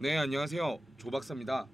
네 안녕하세요. 조박사입니다.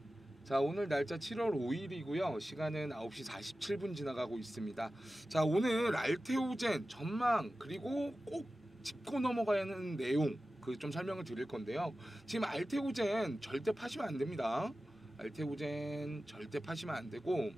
자 오늘 날짜 7월 5일이고요. 시간은 9시 47분 지나가고 있습니다. 자 오늘 알테오젠 전망 그리고 꼭 짚고 넘어가야 하는 내용 그 좀 설명을 드릴 건데요. 지금 알테오젠 절대 파시면 안 됩니다. 알테오젠 절대 파시면 안 되고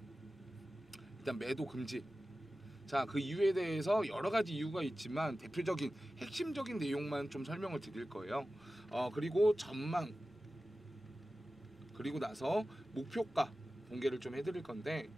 일단 매도 금지. 자 그 이유에 대해서 여러 가지 이유가 있지만 대표적인 핵심적인 내용만 좀 설명을 드릴 거예요. 어 그리고 전망 그리고 나서 목표가 공개를 좀 해드릴 건데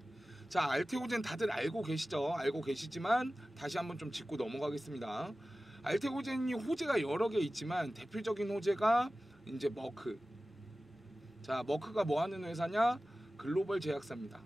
자 알테오젠 다들 알고 계시죠? 알고 계시지만 다시 한번 좀 짚고 넘어가겠습니다. 알테오젠이 호재가 여러 개 있지만 대표적인 호재가 이제 머크. 자 머크가 뭐 하는 회사냐? 글로벌 제약사입니다.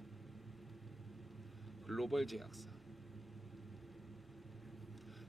글로벌 제약사.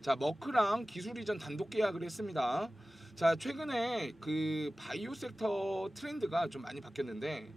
자 머크랑 기술 이전 단독 계약을 했습니다. 자 최근에 그 바이오 섹터 트렌드가 좀 많이 바뀌었는데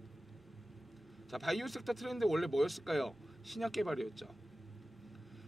자 바이오 섹터 트렌드 원래 뭐였을까요? 신약 개발이었죠.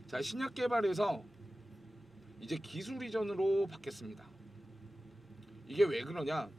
자 신약 개발에서 이제 기술 이전으로 바뀌었습니다. 이게 왜 그러냐?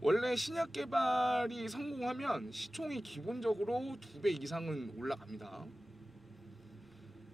원래 신약 개발이 성공하면 시총이 기본적으로 두 배 이상은 올라갑니다.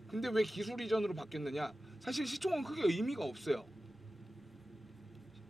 근데 왜 기술 이전으로 바뀌었느냐? 사실 시총은 크게 의미가 없어요.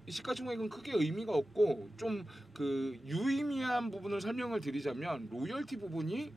시가총액은 크게 의미가 없고 좀 그 유의미한 부분을 설명을 드리자면 로열티 부분이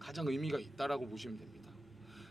가장 의미가 있다라고 보시면 됩니다.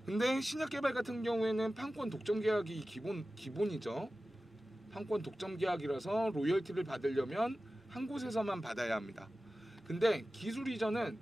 근데 신약 개발 같은 경우에는 판권 독점 계약이 기본 기본이죠. 판권 독점 계약이라서 로열티를 받으려면 한 곳에서만 받아야 합니다. 근데 기술 이전은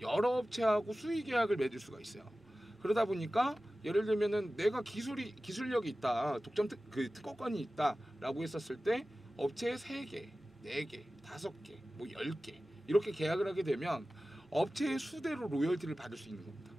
여러 업체하고 수의 계약을 맺을 수가 있어요. 그러다 보니까 예를 들면은 내가 기술이 기술력이 있다 독점 특, 그 특허권이 있다라고 했었을 때 업체에 세 개, 네 개, 다섯 개, 뭐 열 개 이렇게 계약을 하게 되면 업체의 수대로 로열티를 받을 수 있는 겁니다.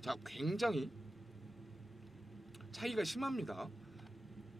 자, 굉장히 차이가 심합니다.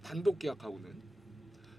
단독 계약하고는.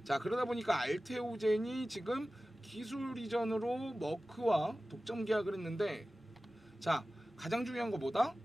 자, 그러다 보니까 알테오젠이 지금 기술 이전으로 머크와 독점 계약을 했는데 자, 가장 중요한 것보다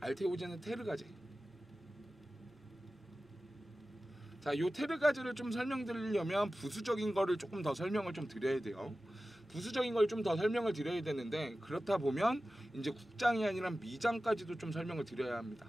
알테오젠은 테르가제. 자, 요 테르가제를 좀 설명드리려면 부수적인 거를 조금 더 설명을 좀 드려야 돼요. 부수적인 걸 좀 더 설명을 드려야 되는데 그렇다 보면 이제 국장이 아니라 미장까지도 좀 설명을 드려야 합니다.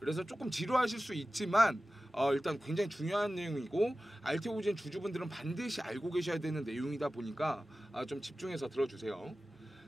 그래서 조금 지루하실 수 있지만 어, 일단 굉장히 중요한 내용이고 알테오젠 주주분들은 반드시 알고 계셔야 되는 내용이다 보니까 아, 좀 집중해서 들어주세요.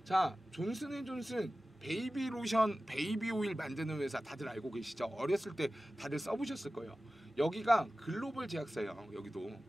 자, 존슨앤존슨 베이비 로션, 베이비 오일 만드는 회사 다들 알고 계시죠? 어렸을 때 다들 써보셨을 거예요. 여기가 글로벌 제약사예요. 여기도.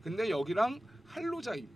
근데 여기랑 할로자임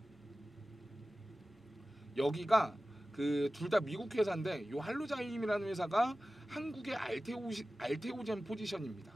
여기가 그 둘 다 미국 회사인데 요 할로자임이라는 회사가 한국의 알테오 알테오젠 포지션입니다.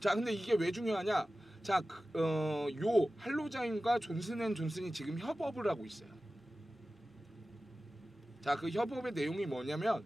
자, 근데 이게 왜 중요하냐? 자, 그, 어, 요 할로자임과 존슨앤존슨이 지금 협업을 하고 있어요. 자, 그 협업의 내용이 뭐냐면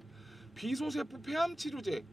비소세포 폐암 치료제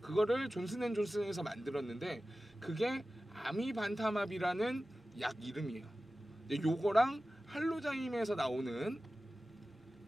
그거를 존슨앤존슨에서 만들었는데 그게 아미반타맙이라는 약 이름이에요. 근데 요거랑 할로자임에서 나오는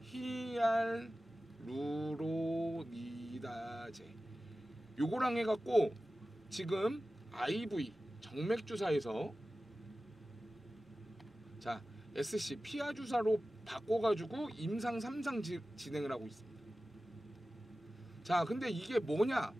히알루로니다제 요거랑 해갖고 지금 IV 정맥 주사에서 자 SC 피하 주사로 바꿔가지고 임상 3상 지, 진행을 하고 있습니다. 자 근데 이게 뭐냐?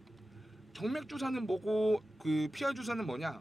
정맥 주사는 뭐고 그 피하 주사는 뭐냐?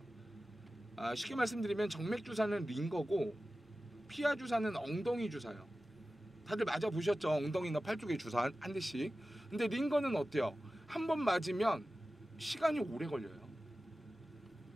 아, 쉽게 말씀드리면 정맥 주사는 링거고 피하 주사는 엉덩이 주사요. 다들 맞아 보셨죠? 엉덩이나 팔 쪽에 주사 한, 한 대씩. 근데 링거는 어때요? 한 번 맞으면 시간이 오래 걸려요.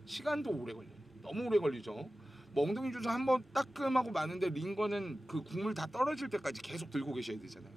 시간도 오래 걸려요. 너무 오래 걸리죠. 멍둥이 주사 한번 따끔하고 마는데 링거는 그 국물 다 떨어질 때까지 계속 들고 계셔야 되잖아요.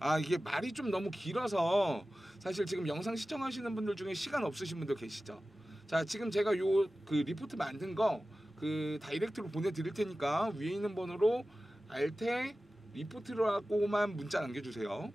아 이게 말이 좀 너무 길어서 사실 지금 영상 시청하시는 분들 중에 시간 없으신 분들 계시죠. 자 지금 제가 요 그 리포트 만든 거 그 direct로 보내드릴 테니까 위에 있는 번호로 알테 리포트라고만 문자 남겨주세요.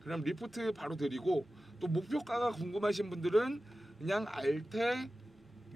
그럼 리포트 바로 드리고 또 목표가가 궁금하신 분들은 그냥 알테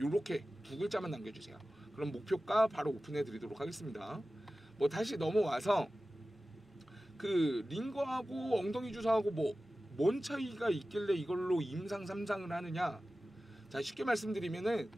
요렇게 두 글자만 남겨주세요. 그럼 목표가 바로 오픈해 드리도록 하겠습니다. 뭐 다시 넘어와서 그 링거하고 엉덩이 주사하고 뭐 뭔 차이가 있길래 이걸로 임상 3상을 하느냐? 자 쉽게 말씀드리면은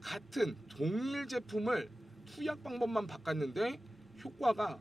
같은 동일 제품을 투약 방법만 바꿨는데 효과가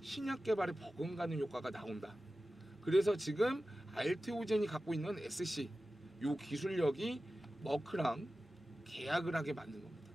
신약 개발에 버금가는 효과가 나온다. 그래서 지금 알테오젠이 갖고 있는 SC 요 기술력이 머크랑 계약을 하게 만든 겁니다.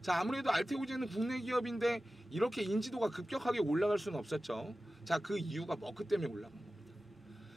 자 아무래도 알테오젠은 국내 기업인데 이렇게 인지도가 급격하게 올라갈 수는 없었죠. 자 그 이유가 머크 때문에 올라간 겁니다.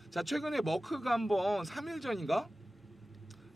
자 최근에 머크가 한번 3일 전인가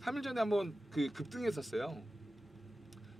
3일 전에 한번 그 급등했었어요.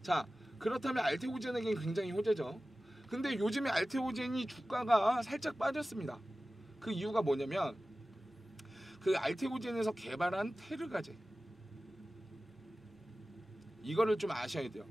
자 그렇다면 알테오젠에겐 굉장히 호재죠. 근데 요즘에 알테오젠이 주가가 살짝 빠졌습니다. 그 이유가 뭐냐면 그 알테오젠에서 개발한 테르가제 이거를 좀 아셔야 돼요.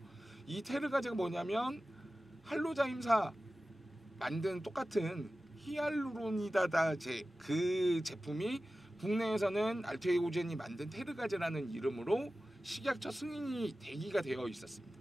이 테르가제가 뭐냐면 할로자 임사 만든 똑같은 히알루로니다다제 그 제품이 국내에서는 알테오젠이 만든 테르가제라는 이름으로 식약처 승인이 대기가 되어 있었습니다.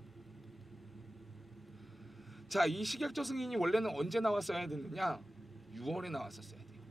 자, 이 식약처 승인이 원래는 언제 나왔어야 됐느냐? 6월에 나왔었어야 돼요.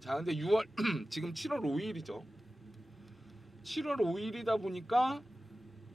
자, 근데 6월 지금 7월 5일이죠. 7월 5일이다 보니까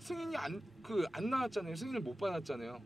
승인이 안 그 안 나왔잖아요. 승인을 못 받았잖아요.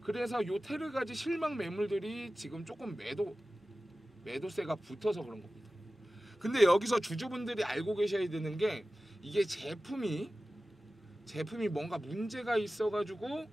그래서 요 테르 가지 실망 매물들이 지금 조금 매도 매도세가 붙어서 그런 겁니다. 근데 여기서 주주분들이 알고 계셔야 되는 게 이게 제품이 제품이 뭔가 문제가 있어가지고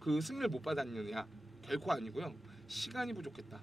그 승인을 못 받았느냐 결코 아니고요. 시간이 부족했다.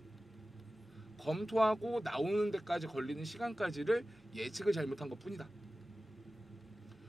검토하고 나오는 데까지 걸리는 시간까지를 예측을 잘못한 것 뿐이다.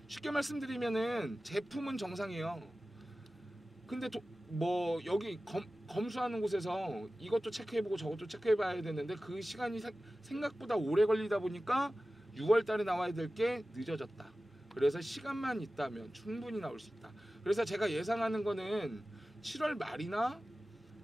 쉽게 말씀드리면은 제품은 정상이에요. 근데 도, 뭐 여기 검, 검수하는 곳에서 이것도 체크해보고 저것도 체크해봐야 되는데 그 시간이 사- 생각보다 오래 걸리다 보니까 6월달에 나와야 될 게 늦어졌다. 그래서 시간만 있다면 충분히 나올 수 있다. 그래서 제가 예상하는 거는 7월 말이나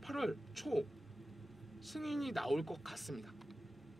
8월 초 승인이 나올 것 같습니다.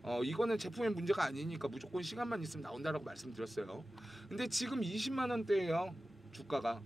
어 이거는 제품의 문제가 아니니까 무조건 시간만 있으면 나온다라고 말씀드렸어요. 근데 지금 20만 원대예요 주가가.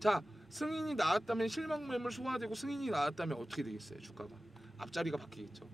자 승인이 나왔다면 실망 매물 소화되고 승인이 나왔다면 어떻게 되겠어요 주가가? 앞자리가 바뀌겠죠.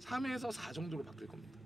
3에서 4 정도로 바뀔 겁니다.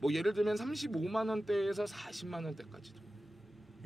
뭐 예를 들면 35만 원대에서 40만 원대까지도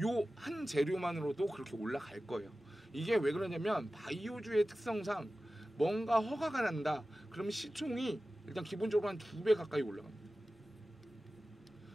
요 한 재료만으로도 그렇게 올라갈 거예요. 이게 왜 그러냐면 바이오주의 특성상 뭔가 허가가 난다. 그러면 시총이 일단 기본적으로 한 두 배 가까이 올라갑니다.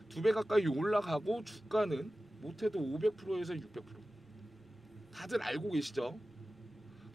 두 배 가까이 올라가고 주가는 못해도 500%에서 600%. 다들 알고 계시죠?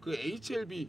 그 HLB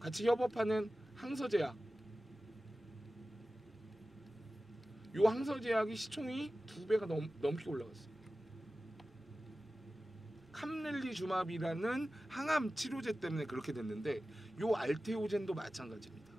같이 협업하는 항서제약. 요 항서제약이 시총이 두 배가 넘, 넘게 올라갔어요. 캄렐리주마비라는 항암 치료제 때문에 그렇게 됐는데 요 알테오젠도 마찬가지입니다.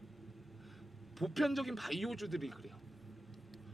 보편적인 바이오주들이 그래요.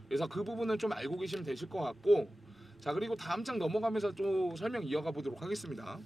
그래서 그 부분은 좀 알고 계시면 되실 것 같고 자 그리고 다음 장 넘어가면서 또 설명 이어가 보도록 하겠습니다.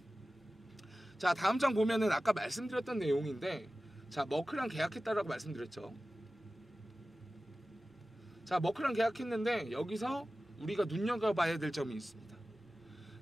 자 다음 장 보면은 아까 말씀드렸던 내용인데 자 머크랑 계약했다라고 말씀드렸죠. 자 머크랑 계약했는데 여기서 우리가 눈여겨봐야 될 점이 있습니다.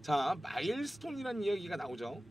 자 마일스톤이라는 이야기가 나오죠.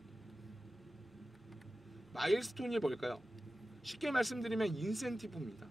마일스톤이 뭘까요? 쉽게 말씀드리면 인센티브입니다.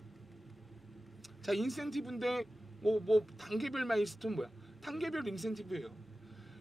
자 인센티브인데 뭐뭐 단계별 마일스톤 뭐야? 단계별 인센티브예요.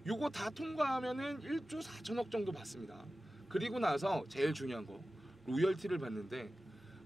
요거 다 통과하면은 1조 4천억 정도 받습니다. 그리고 나서 제일 중요한 거 로열티를 받는데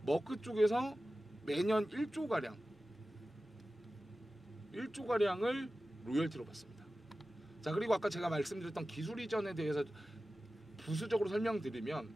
머크 쪽에서 매년 1조 가량 1조 가량을 로열티로 받습니다. 자 그리고 아까 제가 말씀드렸던 기술 이전에 대해서 부수적으로 설명드리면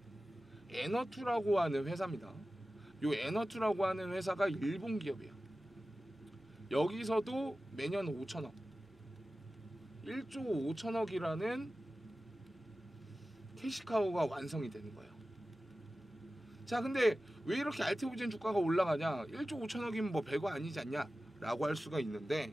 에너투라고 하는 회사입니다. 요 에너투라고 하는 회사가 일본 기업이에요. 여기서도 매년 5천억 1조 5천억이라는 캐시카우가 완성이 되는 거예요. 자, 근데 왜 이렇게 알테오젠 주가가 올라가냐? 1조 5천억이면 뭐 별거 아니지 않냐? 라고 할 수가 있는데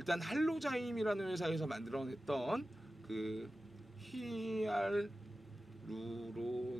일단 할로자임이라는 회사에서 만들어냈던 그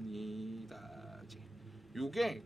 히알루로니다제 요게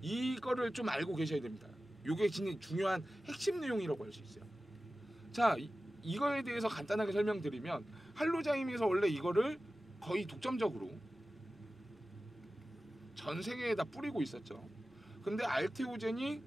이거를 좀 알고 계셔야 됩니다. 요게 진짜 중요한 핵심 내용이라고 할 수 있어요. 자, 이- 이거에 대해서 간단하게 설명드리면 할로자임에서 원래 이거를 거의 독점적으로 전 세계에다 뿌리고 있었죠. 근데 알테오젠이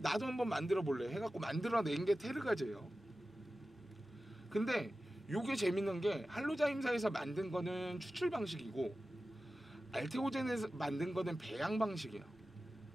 나도 한번 만들어 볼래 해갖고 만들어낸 게 테르가제예요. 근데 요게 재밌는 게 할로자 임사에서 만든 거는 추출 방식이고 알테오젠에서 만든 거는 배양 방식이에요.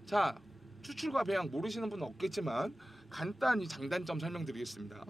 자, 추출과 배양 모르시는 분은 없겠지만 간단히 장단점 설명드리겠습니다.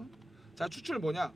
자, 추출 뭐냐?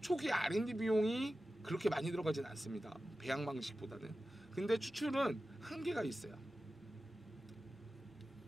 초기 R&D 비용이 그렇게 많이 들어가진 않습니다. 배양 방식보다는. 근데 추출은 한계가 있어요.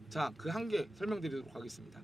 자, 그 한계 설명드리도록 하겠습니다.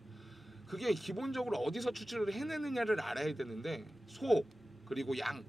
그게 기본적으로 어디서 추출을 해내느냐를 알아야 되는데 소 그리고 양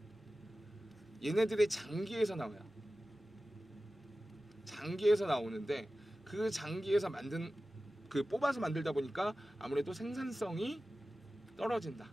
얘네들의 장기에서 나와요. 장기에서 나오는데 그 장기에서 만든 그 뽑아서 만들다 보니까 아무래도 생산성이 떨어진다.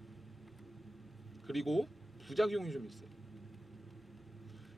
그리고 부작용이 좀 있어요.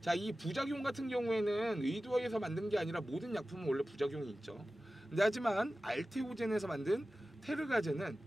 자, 이 부작용 같은 경우에는 의도해서 만든 게 아니라 모든 약품은 원래 부작용이 있죠. 근데 하지만 알테오젠에서 만든 테르가제는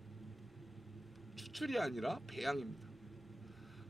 추출이 아니라 배양입니다.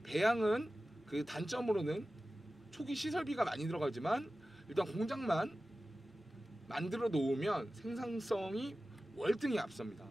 배양은 그 단점으로는 초기 시설비가 많이 들어가지만 일단 공장만 만들어 놓으면 생산성이 월등히 앞섭니다.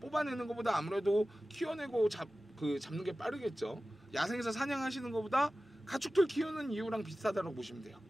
뽑아내는 것보다 아무래도 키워내고 잡 그 잡는 게 빠르겠죠. 야생에서 사냥하시는 것보다 가축들 키우는 이유랑 비슷하다고 보시면 돼요.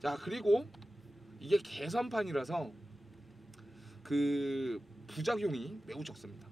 자 그리고 이게 개선판이라서 그 부작용이 매우 적습니다.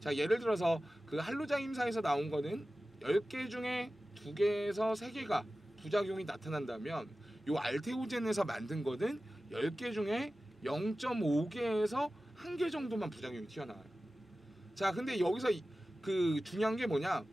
자 예를 들어서 그 할로자임사에서 나온 거는 10개 중에 2개에서 3개가 부작용이 나타난다면 요 알테오젠에서 만든 거는 10개 중에 0.5개에서 1개 정도만 부작용이 튀어나와요. 자 근데 여기서 이- 그 중요한 게 뭐냐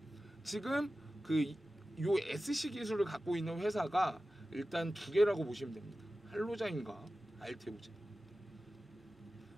지금 그 요 SC 기술을 갖고 있는 회사가 일단 두 개라고 보시면 됩니다. 할로자인과 알테오젠.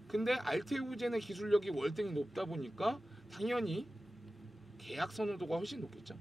근데 알테오젠의 기술력이 월등히 높다 보니까 당연히 계약 선호도가 훨씬 높겠죠.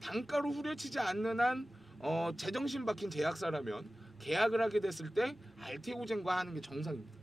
단가로 후려치지 않는 한 어, 제정신 박힌 제약사라면 계약을 하게 됐을 때 알테오젠과 하는 게 정상입니다.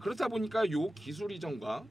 그렇다 보니까 요 기술 이전과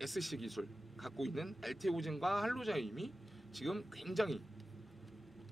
SC 기술 갖고 있는 알테오젠과 할로자임이 지금 굉장히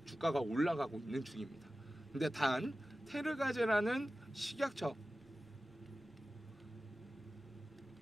주가가 올라가고 있는 중입니다. 근데 단 테르가제라는 식약처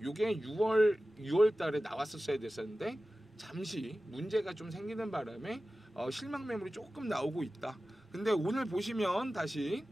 요게 6월 6월 달에 나왔었어야 됐었는데 잠시 문제가 좀 생기는 바람에 어, 실망 매물이 조금 나오고 있다. 근데 오늘 보시면 다시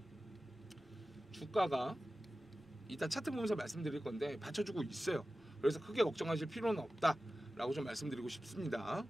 주가가 이따 차트 보면서 말씀드릴 건데 받쳐주고 있어요. 그래서 크게 걱정하실 필요는 없다라고 좀 말씀드리고 싶습니다.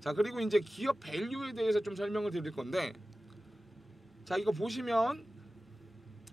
자 그리고 이제 기업 밸류에 대해서 좀 설명을 드릴 건데 자 이거 보시면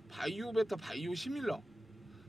바이오 베타 바이오 시밀러.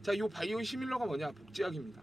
자 이 바이오 시밀러가 뭐냐? 복제약입니다.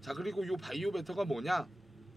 자 그리고 이 바이오 베터가 뭐냐?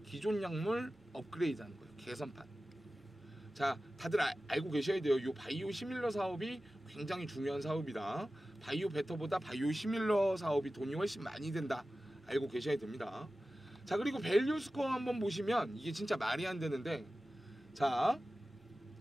기존 약물 업그레이드하는 거예요. 개선판. 자 다들 아- 알고 계셔야 돼요. 이 바이오 시밀러 사업이 굉장히 중요한 사업이다. 바이오 베터보다 바이오 시밀러 사업이 돈이 훨씬 많이 된다. 알고 계셔야 됩니다 자 그리고 value score 한번 보시면 이게 진짜 말이 안 되는데 자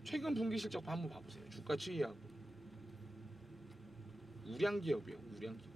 최근 분기 실적 한번 봐보세요 주가 추이하고 우량 기업이에요 우량 기업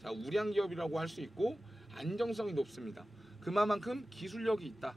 자 우량 기업이라고 할 수 있고 안정성이 높습니다. 그만큼 기술력이 있다.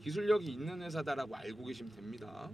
기술력이 있는 회사다라고 알고 계시면 됩니다.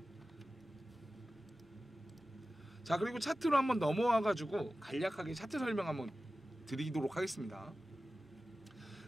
자 그리고 차트로 한번 넘어와 가지고 간략하게 차트 설명 한번 드리도록 하겠습니다.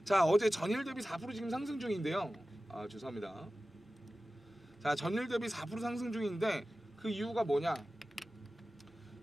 자 어제 전일 대비 4% 지금 상승 중인데요. 아 죄송합니다. 자 전일 대비 4% 상승 중인데 그 이유가 뭐냐?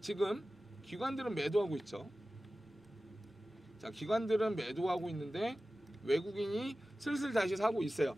지금 기관들은 매도하고 있죠. 자 기관들은 매도하고 있는데 외국인이 슬슬 다시 사고 있어요.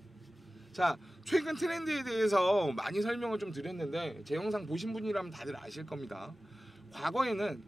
자 최근 트렌드에 대해서 많이 설명을 좀 드렸는데 제 영상 보신 분이라면 다들 아실 겁니다. 과거에는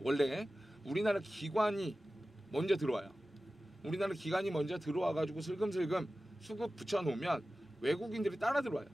원래 우리나라 기관이 먼저 들어와요. 우리나라 기관이 먼저 들어와 가지고 슬금슬금 수급 붙여 놓으면 외국인들이 따라 들어와요.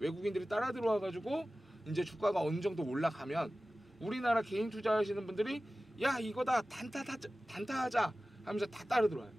외국인들이 따라 들어와 가지고 이제 주가가 어느 정도 올라가면 우리나라 개인 투자하시는 분들이 야 이거다 단타하자 단타하자 하면서 다 따라 들어와요.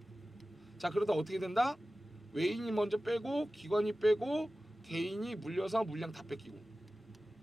자 그러다 어떻게 된다? 외인이 먼저 빼고 기관이 빼고 개인이 물려서 물량 다 뺏기고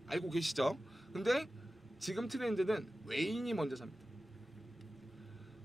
알고 계시죠? 근데 지금 트렌드는 외인이 먼저 삽니다.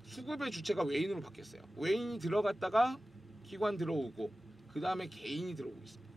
수급의 주체가 외인으로 바뀌었어요. 외인이 들어갔다가 기관 들어오고 그 다음에 개인이 들어오고 있습니다.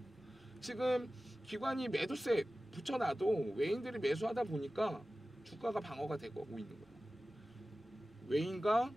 지금 기관이 매도세 붙여놔도 외인들이 매수하다 보니까 주가가 방어가 되고 있는 거예요. 외인과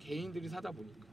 개인들이 사다 보니까.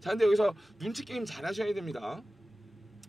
자, 근데 여기서 눈치 게임 잘 하셔야 됩니다.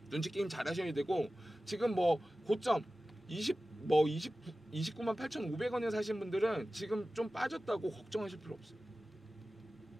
눈치 게임 잘 하셔야 되고 지금 뭐 고점 20 뭐 20, 29만 8,500원에 사신 분들은 지금 좀 빠졌다고 걱정하실 필요 없어요.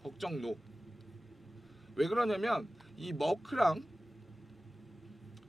걱정 no. 왜 그러냐면 이 머크랑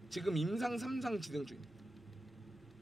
지금 임상 3상 진행 중입니다.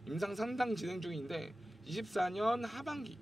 임상 3상 진행 중인데 24년 하반기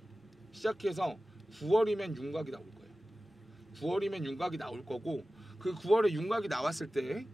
시작해서 9월이면 윤곽이 나올 거예요. 9월이면 윤곽이 나올 거고 그 9월에 윤곽이 나왔을 때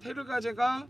테르가제가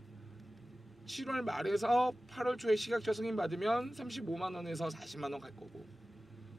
7월 말에서 8월 초에 식약처 승인 받으면 35만 원에서 40만 원 갈 거고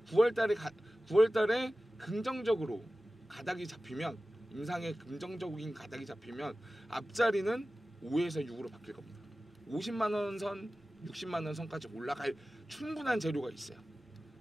9월 달에 가, 9월 달에 긍정적으로 가닥이 잡히면 임상의 긍정적인 가닥이 잡히면 앞자리는 5에서 6으로 바뀔 겁니다. 50만 원 선, 60만 원 선까지 올라갈 충분한 재료가 있어요.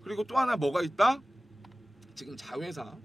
그리고 또 하나 뭐가 있다? 지금 자회사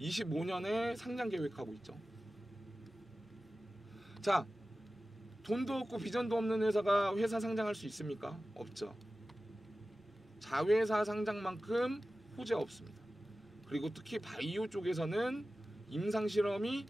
25년에 상장 계획하고 있죠. 자, 돈도 없고 비전도 없는 회사가 회사 상장할 수 있습니까? 없죠. 자회사 상장만큼 호재 없습니다. 그리고 특히 바이오 쪽에서는 임상 실험이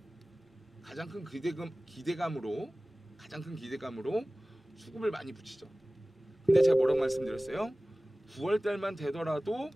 가장 큰 기대감 기대감으로 가장 큰 기대감으로 수급을 많이 붙이죠. 근데 제가 뭐라고 말씀드렸어요? 9월 달만 되더라도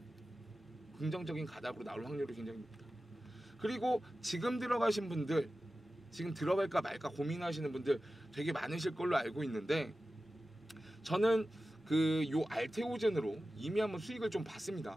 긍정적인 가닥으로 나올 확률이 굉장히 높다. 그리고 지금 들어가신 분들 지금 들어갈까 말까 고민하시는 분들 되게 많으실 걸로 알고 있는데 저는 그 요 알테오젠으로 이미 한번 수익을 좀 봤습니다.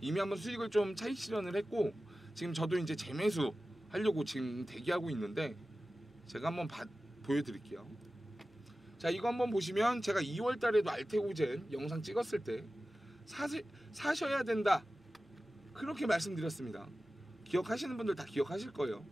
이미 한번 수익을 좀 차익 실현을 했고 지금 저도 이제 재매수 하려고 지금 대기하고 있는데 제가 한번 봐, 보여드릴게요. 자 이거 한번 보시면 제가 2월 달에도 알테오젠 영상 찍었을 때 사시, 사셔야 된다 그렇게 말씀드렸습니다. 기억하시는 분들 다 기억하실 거예요.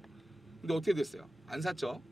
근데 어떻게 됐어요? 안 샀죠?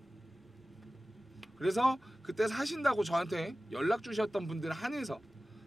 그래서 그때 사신다고 저한테 연락 주셨던 분들 한해서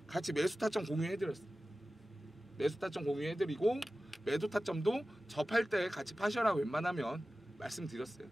같이 매수 타점 공유해드렸어요. 매수 타점 공유해드리고 매도 타점도 접할 때 같이 파셔라 웬만하면 말씀드렸어요.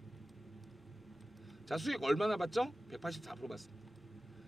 자 수익 얼마나 봤죠? 184% 봤습니다.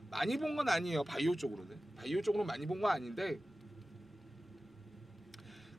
많이 본 건 아니에요. 바이오 쪽으로는 바이오 쪽으로 많이 본 건 아닌데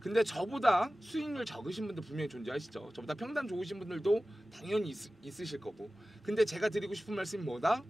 근데 저보다 수익률 적으신 분들 분명히 존재하시죠. 저보다 평단 좋으신 분들도 당연히 있, 있으실 거고. 근데 제가 드리고 싶은 말씀이 뭐다?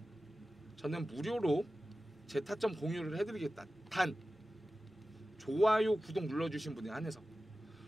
저는 무료로 제 타점 공유를 해드리겠다. 단 좋아요, 구독 눌러주신 분에 한해서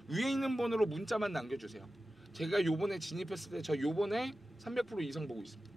위에 있는 번호로 문자만 남겨주세요. 제가 요번에 진입했을 때 저 요번에 300% 이상 보고 있습니다.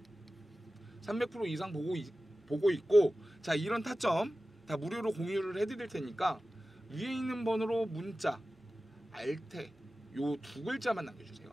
300% 이상 보고 이- 보고 있고 자 이런 타점 다 무료로 공유를 해드릴 테니까 위에 있는 번호로 문자 알테 요 두 글자만 남겨주세요.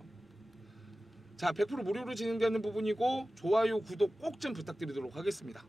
자, 100% 무료로 진행되는 부분이고 좋아요, 구독 꼭 좀 부탁드리도록 하겠습니다.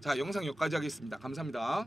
자, 영상 여기까지 하겠습니다. 감사합니다.